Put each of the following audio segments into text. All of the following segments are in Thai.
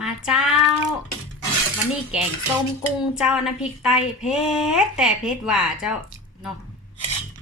มาเจ้า วันนี้แกงต้มกุ้งเจ้าน้ำพริกไตเผ็ดแต่เผ็ดหว่าเจ้าเนาะ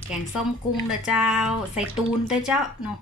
แกงส้มกุ้งเด้อเจ้า ใส่ตูนเด้อเจ้าเนาะ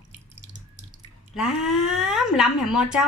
ล้ำล้ำแหมมอเจ้า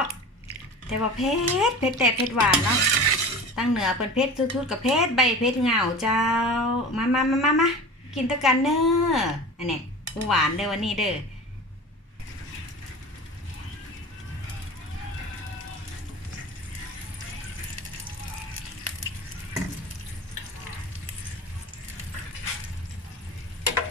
แต่ว่าเผ็ดเผ็ดแต่เผ็ดหวานเนาะตั้งเหนือเป็นเผ็ดทุดๆกับเผ็ดใบเผ็ดเงาเจ้า มามามามามากินตะกันเน้ออันนี้หวานเด้อวันนี้เด้อ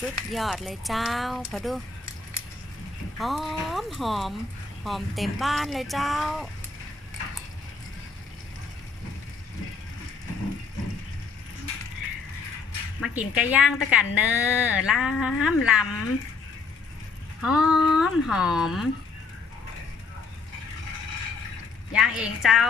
สุดยอดเลยเจ้าพอดู หอมหอม หอมเต็มบ้านเลยเจ้า มากินไก่ย่างตะกันเนอล้ำล้ำหอมหอมย่างเองเจ้า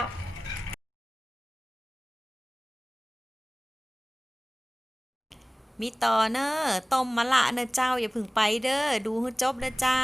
มีต่อเนอะต้มมะละเนอะเจ้า อย่าพึ่งไปเด้อดูให้จบเด้อเจ้า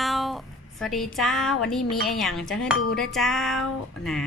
สวัสดีเจ้า วันนี้มีอะไรอย่างจะให้ดูเด้อเจ้านะ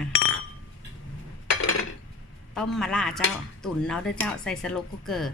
ต้มมะละเจ้า ตุ๋นเอาเด้อเจ้าใส่สโลกกุกเกอร์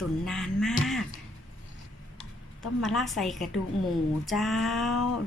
ตุ๋นนานมาก ต้มมะละใส่กระดูกหมูเจ้า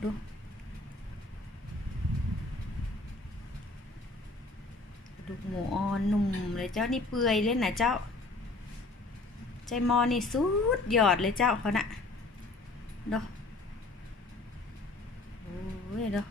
ดู กระดูกหมูอ่อนนุ่มเลยเจ้านี่เปื่อยเลยนะเจ้า ใจมอนี่สุดยอดเลยเจ้าเขาน่ะดอโอ้ยดอ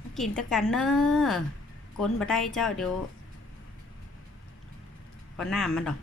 มากินตะกันเนอะก้นบ่ได้เจ้าเดี๋ยวก็น้ำมันดอก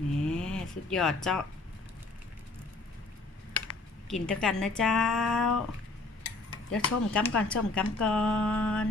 นี่สุดยอดเจ้า กินตะกันนะเจ้า เดี๋ยวชมกำก่อนชมกำก่อน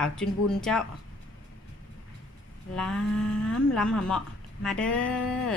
าวจุนบุญเจ้าล้ำล้ำหาเหมาะมาเด้อ